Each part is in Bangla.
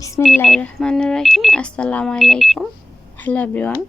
বিসমিল্লাহ রহমান রাহিম আসসালামু আলাইকুম হ্যালো এভরিওয়ান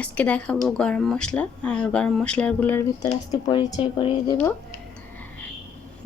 আজকে দেখাবো গরম মশলা। আর গরম মশলাগুলোর ভিতরে আজকে পরিচয় করিয়ে দেব।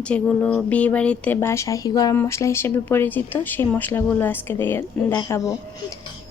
যেগুলো বিয়ে বাড়িতে বা শাহি গরম মশলা হিসেবে পরিচিত, সেই মশলাগুলো আজকে দেখাবো।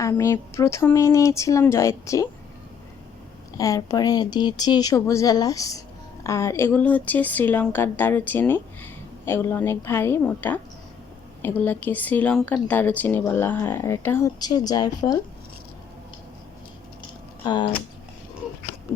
আমি প্রথমে নিয়েছিলাম জয়ত্রী। এরপরে দিয়েছি সবুজ এলাচ। আর এগুলো হচ্ছে শ্রীলঙ্কার দারুচিনি। এগুলো অনেক ভারী, মোটা। এগুলাকে শ্রীলঙ্কার দারুচিনি বলা হয়। আর এটা হচ্ছে জায়ফল আর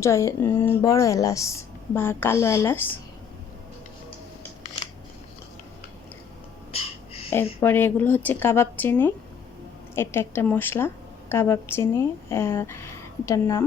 জয় বড় এলাচ বা কালো এলাচ। এরপরে এগুলো হচ্ছে কাবাব চিনি। এটা একটা মশলা, কাবাব চিনি এটার নাম।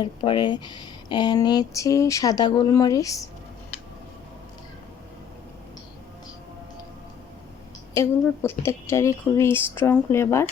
এরপরে নিয়েছি সাদা গোলমরিচ। এগুলোর প্রত্যেকটারই খুবই স্ট্রং ফ্লেভার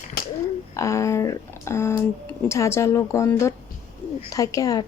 আর ঝাঁঝালো গন্ধ থাকে আর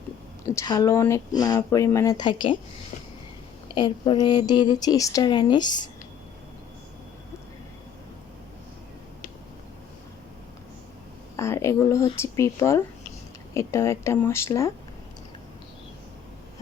ঝালও অনেক পরিমাণে থাকে। এরপরে দিয়ে দিচ্ছি স্টার অ্যানিস আর এগুলো হচ্ছে পিপল এটাও একটা মশলা।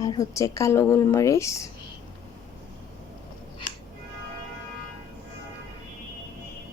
আর হচ্ছে কালো গোলমরিচ।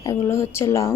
এগুলো হচ্ছে লং।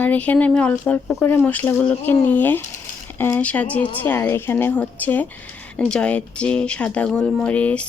আর এখানে আমি অল্প অল্প করে মশলাগুলোকে নিয়ে সাজিয়েছি। আর এখানে হচ্ছে জয়ত্রী সাদা গোলমরিচ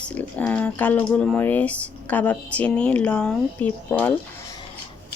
কালো গোলমরিচ কাবাব চিনি লং পিপল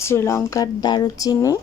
শ্রীলঙ্কার দারুচিনি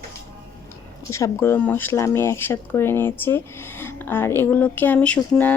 সবগুলো মশলা আমি একসাথ করে নিয়েছি। আর এগুলোকে আমি শুকনা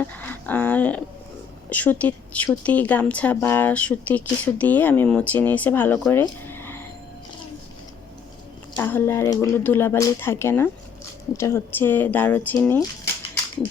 সুতি সুতি গামছা বা সুতি কিছু দিয়ে আমি মুছে নিয়েছি ভালো করে। তাহলে আর এগুলো ধুলাবালি থাকে না। এটা হচ্ছে দারুচিনি,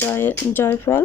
জয়, জয়ফল,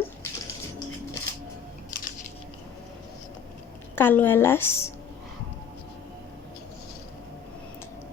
কালো এলাচ।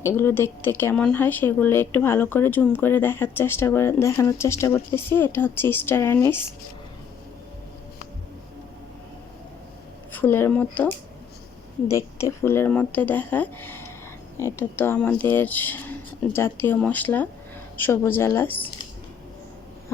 এগুলো দেখতে কেমন হয় সেগুলো একটু ভালো করে জুম করে দেখার চেষ্টা করে, দেখানোর চেষ্টা করতেছি। এটা হচ্ছে স্টার অ্যানিস। ফুলের মতো, দেখতে ফুলের মতো দেখায়। এটা তো আমাদের জাতীয় মশলা, সবুজ এলাচ।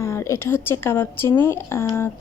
আর এটা হচ্ছে কাবাব চিনি।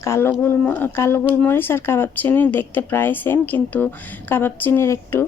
কালো গুল কালো গুলমরিচ আর কাবাব চিনি দেখতে প্রায় সেম কিন্তু কাবাব চিনির একটু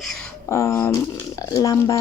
লম্বা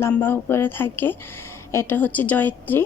লম্বা করে থাকে। এটা হচ্ছে জয়ত্রী।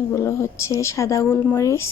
এগুলো হচ্ছে সাদা গোলমরিচ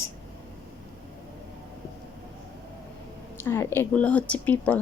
আর এগুলো হচ্ছে পিপল।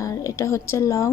আর এটা হচ্ছে লং।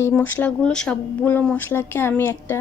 এই মশলাগুলো সবগুলো মশলাকে আমি একটা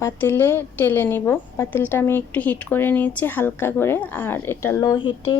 পাতিলে টেলে নিব। পাতিলটা আমি একটু হিট করে নিয়েছি হালকা করে, আর এটা লো হিটে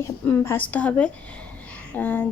ভাজতে হবে।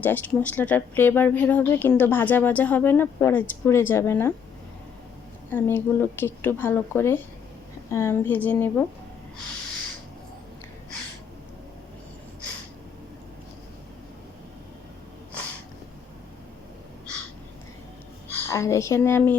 জাস্ট মশলাটার ফ্লেভার বের হবে, কিন্তু ভাজা ভাজা হবে না, পরে পুড়ে যাবে না। আমি এগুলোকে একটু ভালো করে ভেজে নেব। আর এখানে আমি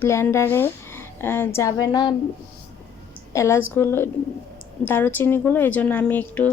ব্লেন্ডারে যাবে না এলাচগুলো দারুচিনিগুলো এই জন্য আমি একটু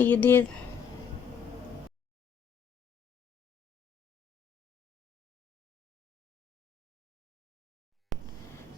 ইয়ে দিয়ে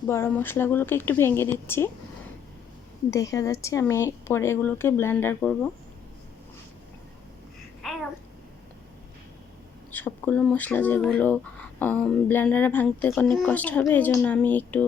বড় মশলাগুলোকে একটু ভেঙে দিচ্ছি। দেখা যাচ্ছে আমি পরে এগুলোকে ব্লেন্ডার করব। সবগুলো মশলা যেগুলো ব্লেন্ডারে ভাঙতে অনেক কষ্ট হবে, এই জন্য আমি একটু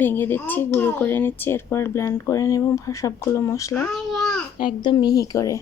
ভেঙে দিচ্ছি, গুঁড়ো করে নিচ্ছি, এরপর ব্লেন্ড করে নেব সবগুলো মশলা একদম মিহি করে।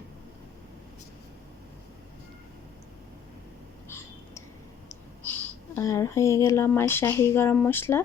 আর হয়ে গেল আমার শাহি গরম মশলা।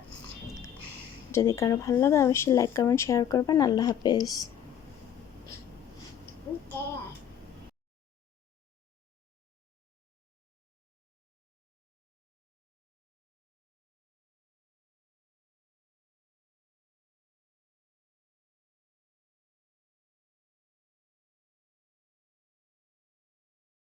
যদি কারও ভালো লাগে, অবশ্যই লাইক কমেন্ট শেয়ার করবেন। আল্লাহ হাফেজ।